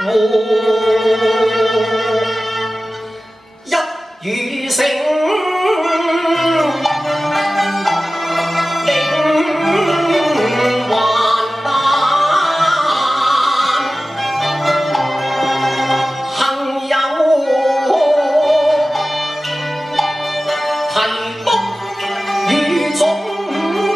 我，一语成。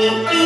Thank you.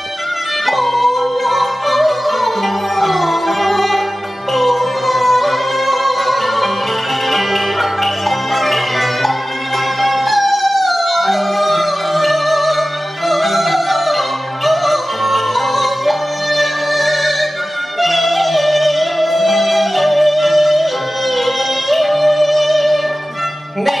Name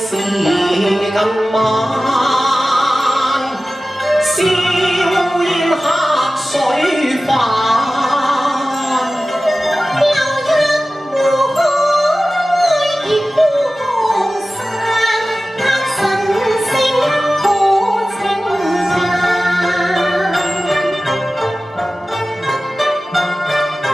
xin không bỏ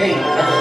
Hey.